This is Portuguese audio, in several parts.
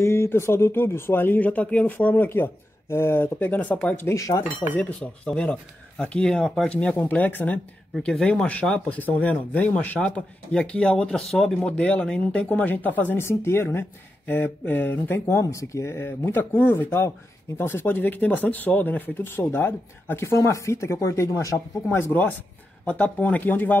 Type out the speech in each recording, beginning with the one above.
E pessoal do YouTube, o Soalinho já está criando fórmula aqui, ó. É, tô pegando essa parte bem chata de fazer, pessoal. Vocês estão vendo, ó. Aqui é a parte meia complexa, né? Porque vem uma chapa, vocês estão vendo, vem uma chapa e aqui a outra sobe, modela, né? E não tem como a gente tá fazendo isso inteiro, né? É, é, não tem como, isso aqui é, é, muita curva e tal. Então vocês podem ver que tem bastante solda, né? Foi tudo soldado. Aqui foi uma fita que eu cortei de uma chapa um pouco mais grossa a tapona aqui onde vai a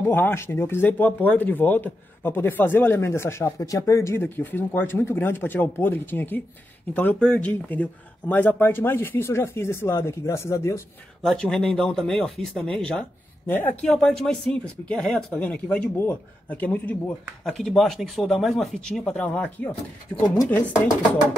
borracha, entendeu? Eu precisei pôr a porta de volta para poder fazer o alinhamento dessa chapa, que eu tinha perdido aqui. Eu fiz um corte muito grande para tirar o podre que tinha aqui, então eu perdi, entendeu? Mas a parte mais difícil eu já fiz esse lado aqui, graças a Deus. Lá tinha um remendão também, ó, fiz também já. Né? Aqui é a parte mais simples, porque é reto, tá vendo? Aqui vai de boa, aqui é muito de boa. Aqui de baixo tem que soldar mais uma fitinha para travar aqui, ó. Ficou muito resistente, pessoal.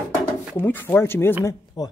Ficou muito forte mesmo, né? Ó.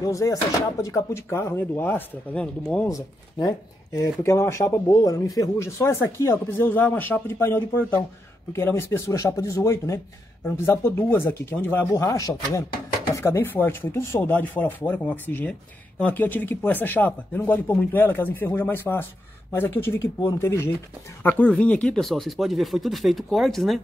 Eu usei essa chapa de capô de carro, né? Do Astra, tá vendo? Do Monza, né? É, porque ela é uma chapa boa, ela não enferruja. Só essa aqui, ó, que eu precisei usar uma chapa de painel de portão. Porque ela é uma espessura chapa 18, né? Pra não precisar pôr duas aqui, que é onde vai a borracha, ó, tá vendo? Pra ficar bem forte. Foi tudo soldado de fora a fora com oxigênio. Então aqui eu tive que pôr essa chapa. Eu não gosto de pôr muito ela, que ela enferruja mais fácil. Mas aqui eu tive que pôr, não teve jeito. A curvinha aqui, pessoal, vocês podem ver, foi tudo feito cortes, né?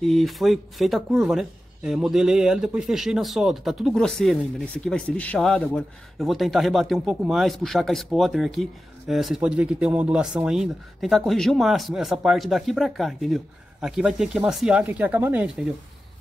E foi feita a curva, né? É, modelei ela e depois fechei na solda. Tá tudo grosseiro ainda, né? Isso aqui vai ser lixado agora. Eu vou tentar rebater um pouco mais, puxar com a spotter aqui. É, vocês podem ver que tem uma ondulação ainda. Tentar corrigir o máximo essa parte daqui pra cá, entendeu? Aqui vai ter que amaciar, que aqui é acabamento, entendeu?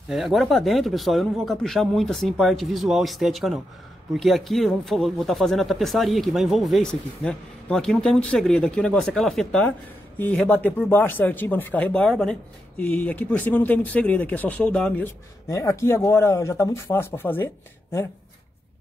É, agora pra dentro, pessoal, eu não vou caprichar muito assim, parte visual, estética, não. Porque aqui eu vou estar tá fazendo a tapeçaria, que vai envolver isso aqui, né? Então aqui não tem muito segredo. Aqui o negócio é calafetar e rebater por baixo certinho para não ficar rebarba, né? E aqui por cima não tem muito segredo, aqui é só soldar mesmo, né? Aqui agora já está muito fácil para fazer, né?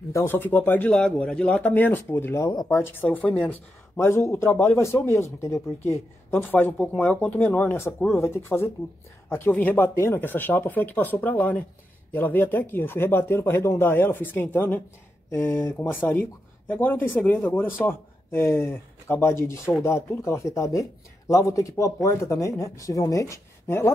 Então só ficou a parte de lá agora. A de lá tá menos podre, lá a parte que saiu foi menos. Mas o, o, trabalho vai ser o mesmo, entendeu? Porque tanto faz um pouco maior quanto menor nessa curva, vai ter que fazer tudo. Aqui eu vim rebatendo, que essa chapa foi a que passou para lá, né? E ela veio até aqui. Eu fui rebatendo para arredondar ela, fui esquentando, né? É, com maçarico. E agora não tem segredo, agora é só é, acabar de, de, soldar tudo, que ela afetar bem. Lá vou ter que pôr a porta também, né? Possivelmente. Né? Lá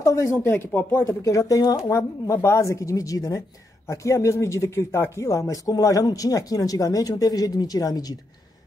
talvez não tenha que pôr a porta, porque eu já tenho uma, uma base aqui de medida, né? Aqui é a mesma medida que está aqui lá, mas como lá já não tinha quina antigamente, não teve jeito de me tirar a medida.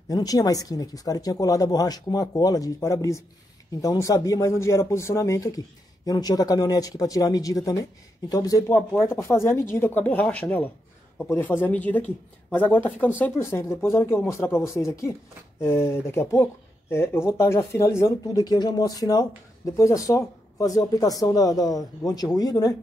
Eu não tinha mais quina aqui, os caras tinham colado a borracha com uma cola de para-brisa. Então não sabia mais onde era o posicionamento aqui. Eu não tinha outra caminhonete aqui para tirar a medida também. Então eu precisei pôr a porta para fazer a medida com a borracha, né, lá. Para poder fazer a medida aqui. Mas agora tá ficando 100%. Depois, na hora que eu vou mostrar para vocês aqui, é, daqui a pouco, é, eu vou estar tá já finalizando tudo aqui, eu já mostro o final. Depois é só fazer a aplicação da, da do né?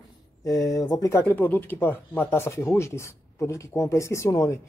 É, vou aplicar aquele produto aqui para matar essa ferrugem, que esse produto que compra, esqueci o nome.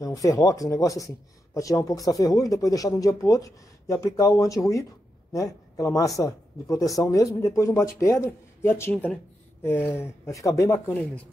É um ferrox, um negócio assim. Para tirar um pouco essa ferrugem, depois deixar de um dia para outro e aplicar o anti-ruído, né? Aquela massa de proteção mesmo, e depois um bate-pedra e a tinta, né? É, vai ficar bem bacana aí mesmo.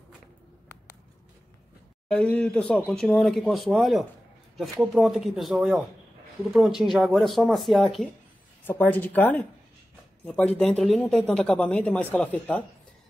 Aí, pessoal, continuando aqui com a assoalho, ó. Já ficou pronto aqui, pessoal, aí, ó. Tudo prontinho já. Agora é só maciar aqui essa parte de cá, né? E a parte de dentro ali não tem tanto acabamento, é mais calafetado.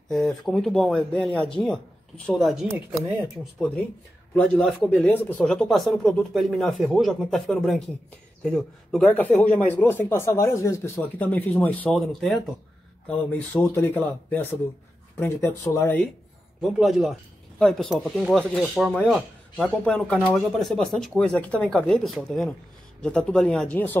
É, ficou muito bom, é bem alinhadinho, ó. Tudo soldadinho aqui também, tinha uns podrinhos. Pro lado de lá ficou beleza, pessoal. Já tô passando o produto para eliminar a ferrugem, ó, como é tá ficando branquinho. Entendeu? Lugar que a ferrugem é mais grossa, tem que passar várias vezes, pessoal. Aqui também fiz uma solda no teto, ó. Tava meio solto ali aquela peça do prende teto solar aí. Vamos pro lado de lá. Aí, pessoal, para quem gosta de reforma aí, ó, vai acompanhando o canal, vai aparecer bastante coisa. Aqui também acabei, pessoal, tá vendo? Já tá tudo alinhadinho, só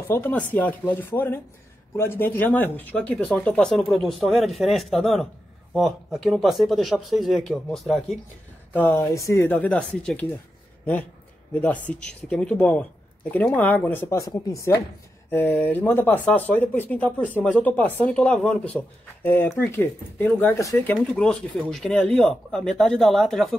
falta maciar aqui pro lado de fora, né? Pro lado de dentro já é mais rústico. Aqui, pessoal, eu tô passando o produto, estão vendo a diferença que tá dando? Ó, aqui eu não passei para deixar para vocês verem aqui, ó, mostrar aqui. Tá, esse da Vedacity aqui, né? Vedacity, esse aqui é muito bom, ó. É que nem uma água, né? Você passa com o pincel. É, ele manda passar só e depois pintar por cima. Mas eu tô passando e tô lavando, pessoal. É, por quê? Tem lugar que, é muito grosso de ferrugem. Que nem ali, ó. A metade da lata já foi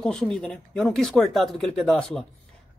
consumida, né? Eu não quis cortar todo aquele pedaço lá.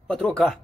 Pra trocar.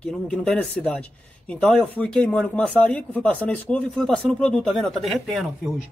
Que não, que não tem necessidade. Então eu fui queimando com maçarico, fui passando a escova e fui passando o produto. Tá vendo? Tá derretendo a ferrugem.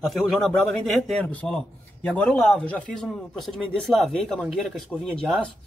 A ferrujona brava vem derretendo, pessoal, ó. E agora eu lavo. Eu já fiz um procedimento desse, lavei com a mangueira, com a escovinha de aço.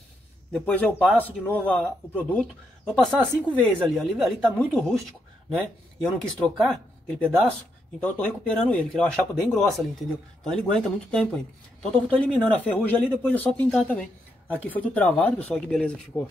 Depois eu passo de novo a, o produto. Vou passar cinco vezes ali. Ali, ali tá muito rústico, né? E eu não quis trocar aquele pedaço, então eu tô recuperando ele, que é uma chapa bem grossa ali, entendeu? Então ele aguenta muito tempo ainda. Então eu tô, tô eliminando a ferrugem ali, depois é só pintar também. Aqui foi tudo travado, pessoal, que beleza que ficou.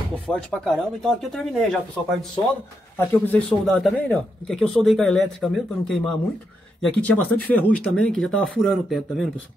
Ficou forte pra caramba. Então aqui eu terminei já, pessoal, parte de solda. Aqui eu precisei soldar também, né? Porque aqui eu soldei com a elétrica mesmo, pra não queimar muito. E aqui tinha bastante ferrugem também, que já tava furando o teto, tá vendo, pessoal?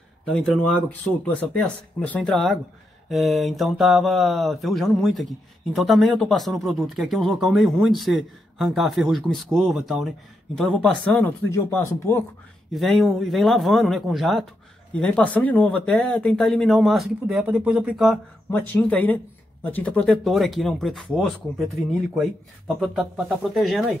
Tava entrando água que soltou essa peça, começou a entrar água. É, então tava ferrujando muito aqui. Então também eu tô passando o produto, que aqui é um local meio ruim de você arrancar a ferrugem com uma escova e tal, né? Então eu vou passando, todo dia eu passo um pouco e venho, e venho lavando, né, com jato. E vem passando de novo, até tentar eliminar o máximo que puder, para depois aplicar uma tinta aí, né? Uma tinta protetora aqui, né? Um preto fosco, um preto vinílico aí, para estar tá, tá protegendo aí.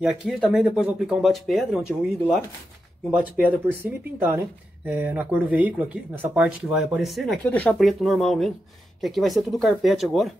E aqui também depois vou aplicar um bate-pedra, um anti-ruído lá, e um bate-pedra por cima e pintar, né? É, na cor do veículo aqui, nessa parte que vai aparecer. Né? Aqui eu deixar preto normal mesmo, que aqui vai ser tudo carpete agora.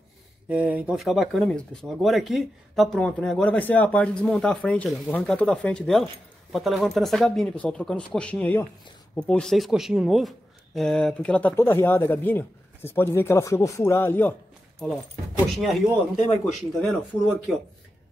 É, então vai ficar bacana mesmo, pessoal. Agora aqui tá pronto, né? Agora vai ser a parte de desmontar a frente ali. Vou arrancar toda a frente dela para estar tá levantando essa gabine, pessoal. Trocando os coxinhos aí, ó. Vou pôr os seis coxinhos novos, é, porque ela tá toda arriada, a gabine. Vocês podem ver que ela chegou a furar ali, ó. Olha lá, ó. Coxinha arriou, não tem mais coxinha, tá vendo? Furou aqui, ó.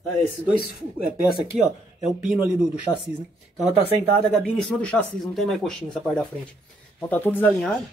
Tá, esses dois é, peças aqui, ó, é o pino ali do, do chassi, né? Então ela tá sentada, a gabine em cima do chassi, não tem mais coxinha essa parte da frente. Então tá tudo desalinhado.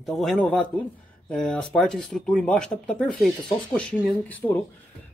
Então vou renovar tudo. É, as partes de estrutura embaixo tá, tá perfeita, só os coxinhos mesmo que estourou.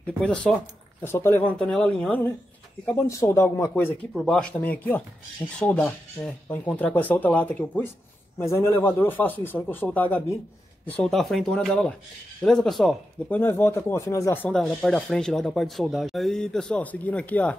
Depois é só é só tá levantando ela alinhando, né? Acabando de soldar alguma coisa aqui por baixo também aqui, ó. Tem que soldar, né? Pra encontrar com essa outra lata que eu pus. Mas aí no elevador eu faço isso, na hora que eu soltar a gabine e soltar a frentona dela lá. Beleza, pessoal? Depois nós volta com a finalização da, da parte da frente lá, da parte de soldagem. Aí, pessoal, seguindo aqui, ó.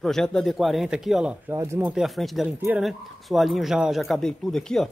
Projeto da D40 aqui, ó lá. Já desmontei a frente dela inteira, né? Soalhinho já, já acabei tudo aqui, ó.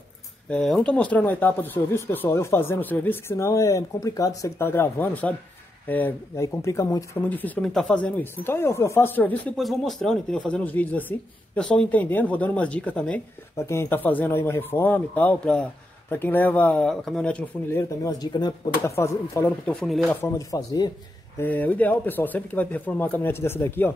É, eu não tô mostrando a etapa do serviço, pessoal, eu fazendo o serviço, que senão é complicado você que tá gravando, sabe? É, aí complica muito, fica muito difícil para mim estar tá fazendo isso. Então eu, eu faço o serviço e depois vou mostrando, entendeu? Fazendo os vídeos assim. Pessoal entendendo, vou dando umas dicas também, para quem está fazendo aí uma reforma e tal, para quem leva a caminhonete no funileiro também umas dicas, né? Poder estar tá falando pro teu funileiro a forma de fazer. É, o ideal, pessoal, sempre que vai reformar uma caminhonete dessa daqui, ó,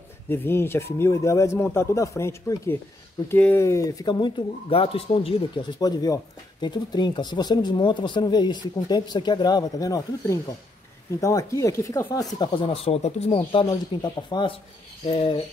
D20, F1000, o ideal é desmontar toda a frente. Por quê? Porque fica muito gato escondido aqui, ó. Vocês podem ver, ó. Tem tudo trinca. Se você não desmonta, você não vê isso. E com o tempo isso aqui agrava, tá vendo? Ó, tudo trinca, ó. Então aqui, aqui fica fácil tá fazendo a solda. Tá tudo desmontado, na hora de pintar tá fácil. É,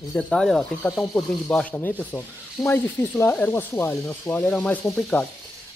os detalhes, ó, tem que catar um podrinho de baixo também, pessoal. O mais difícil lá era o assoalho, né? O assoalho era mais complicado.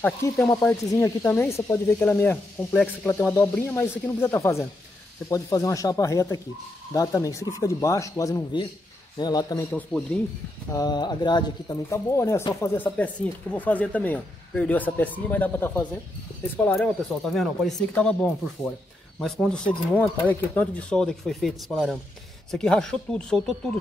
Aqui tem uma partezinha aqui também, você pode ver que ela é meio complexa, que ela tem uma dobrinha, mas isso aqui não precisa estar tá fazendo. Você pode fazer uma chapa reta aqui. Dá também. Isso aqui fica de baixo, quase não vê. Né? Lá também tem os podrinhos. A, grade aqui também tá boa, né? É só fazer essa pecinha que eu vou fazer também, ó. Perdeu essa pecinha, mas dá pra estar tá fazendo. Esse palarama, pessoal, tá vendo? Parecia que tava bom por fora. Mas quando você desmonta, olha aqui tanto de solda que foi feito esse palarama. Isso aqui rachou tudo, soltou tudo o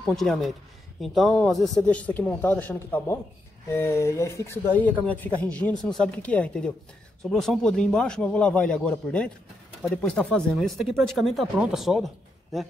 pontilhamento. Então, às vezes você deixa isso aqui montado achando que tá bom. É, e aí fica isso daí, a caminhonete fica ringindo, você não sabe o que, que é, entendeu? Sobrou só um podrinho embaixo, mas vou lavar ele agora por dentro para depois estar tá fazendo. Esse daqui praticamente está pronto a solda, né?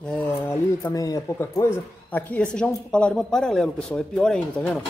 É, ali também é pouca coisa. Aqui, esse já é um palarama paralelo, pessoal. É pior ainda, tá vendo?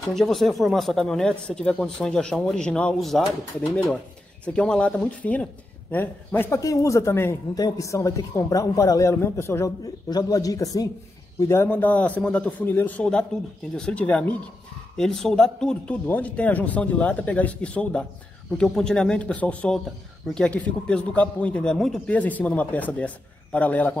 Se um dia você reformar sua caminhonete, se você tiver condições de achar um original usado, é bem melhor. Isso aqui é uma lata muito fina, né? Mas para quem usa também, não tem opção, vai ter que comprar um paralelo mesmo, pessoal. Eu já, eu já dou a dica assim. O ideal é mandar, você mandar teu funileiro soldar tudo, entendeu? Se ele tiver amigo, ele soldar tudo, tudo. Onde tem a junção de lata, pegar e soldar. Porque o pontilhamento, pessoal, solta. Porque aqui fica o peso do capô, entendeu? É muito peso em cima de uma peça dessa, paralela com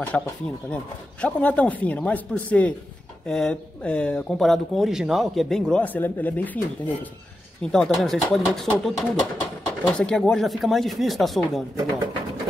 a chapa fina, tá vendo? A chapa não é tão fina, mas por ser é, é, comparado com o original, que é bem grossa, ela é, ela é bem fina, entendeu, pessoal? Então, tá vendo? Vocês podem ver que soltou tudo, ó. Então isso aqui agora já fica mais difícil estar tá soldando, entendeu?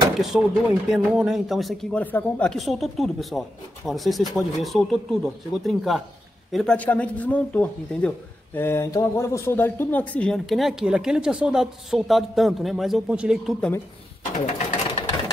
Porque soldou, empenou, né? Então isso aqui agora fica... Com... Aqui soltou tudo, pessoal. Ó, não sei se vocês podem ver, soltou tudo, ó. Chegou a trincar. Ele praticamente desmontou, entendeu? É, então agora eu vou soldar ele tudo no oxigênio, que nem aquele. Aquele eu tinha soldado, soltado tanto, né? Mas eu pontilhei tudo também.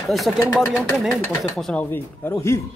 Então isso aqui era um barulhão tremendo quando você funcionar o veículo. Era horrível.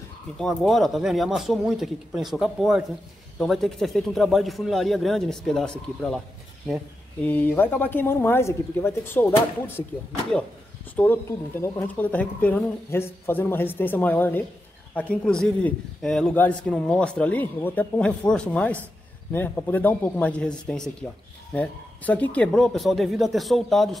Então agora, ó, tá vendo? E amassou muito aqui, que prensou com a porta, né? Então vai ter que ser feito um trabalho de funilaria grande nesse pedaço aqui pra lá, né? E vai acabar queimando mais aqui, porque vai ter que soldar tudo isso aqui, ó. Aqui, ó. Estourou tudo, entendeu? Pra gente poder estar tá recuperando, fazendo uma resistência maior nele. Aqui, inclusive, é, lugares que não mostra ali, eu vou até pôr um reforço mais, né? Para poder dar um pouco mais de resistência aqui, ó, né? Isso aqui quebrou, pessoal, devido a ter soltado os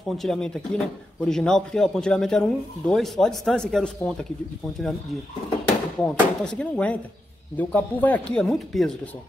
pontilhamentos aqui, né? Original, porque ó, o pontilhamento era um, dois, olha a distância que era os pontos aqui de, de pontilhamento, de, de ponto. Então isso aqui não aguenta. Entendeu? O capu vai aqui, é muito peso, pessoal.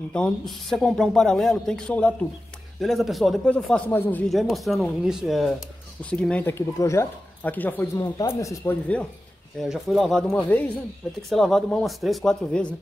Então, se você comprar um paralelo, tem que soldar tudo. Beleza, pessoal? Depois eu faço mais um vídeo aí mostrando o início, é, o segmento aqui do projeto. Aqui já foi desmontado, né? Vocês podem ver, ó. É, já foi lavado uma vez, né? Vai ter que ser lavado umas três, quatro vezes, né?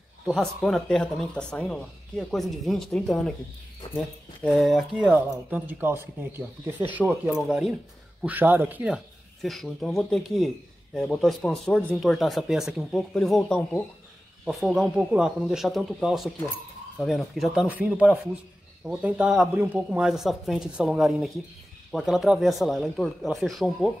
Tô raspando a terra também que tá saindo, ó. Aqui é coisa de 20, 30 anos aqui, né? É, aqui, ó, o tanto de calça que tem aqui, ó. Porque fechou aqui a longarina, puxaram aqui, ó, fechou. Então eu vou ter que é, botar o expansor, desentortar essa peça aqui um pouco, para ele voltar um pouco, para folgar um pouco lá, para não deixar tanto calço aqui, ó. Tá vendo? Porque já tá no fim do parafuso. Eu vou tentar abrir um pouco mais essa frente dessa longarina aqui, com aquela travessa lá. Ela, entor... ela fechou um pouco,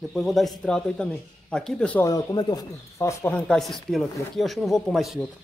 depois vou dar esse trato aí também. Aqui, pessoal, como é que eu faço para arrancar esse espelho aqui? Aqui eu acho que não vou pôr mais filtro.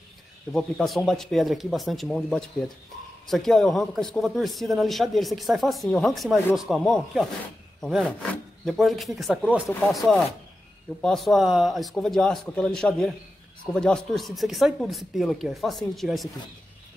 Eu vou aplicar só um bate-pedra aqui, bastante mão de bate-pedra. Isso aqui, ó, eu arranco com a escova torcida na lixadeira. Isso aqui sai facinho. Eu arranco esse mais grosso com a mão, aqui, ó. Estão vendo? Depois que fica essa crosta, eu passo a, eu passo a, a escova de aço com aquela lixadeira. Escova de aço torcida. Isso aqui sai tudo, esse pelo aqui, ó. É facinho de tirar isso aqui.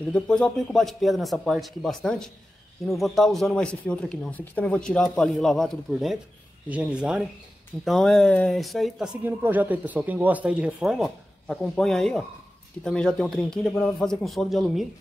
Entendeu? Depois eu aplico bate-pedra nessa parte aqui bastante. E não vou estar tá usando mais esse filtro aqui não. Isso aqui também vou tirar para lavar tudo por dentro. Higienizar, né? Então é isso aí. Tá seguindo o projeto aí, pessoal. Quem gosta aí de reforma, ó, acompanha aí, ó. Aqui também já tem um trinquinho. Depois nós vamos fazer com solda de alumínio.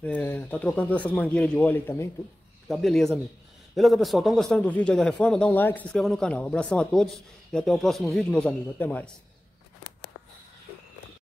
É, tá trocando todas essas mangueiras de óleo aí também, tudo. Tá beleza mesmo. Beleza, pessoal? Estão gostando do vídeo aí da reforma? Dá um like, se inscreva no canal. Abração a todos e até o próximo vídeo, meus amigos. Até mais.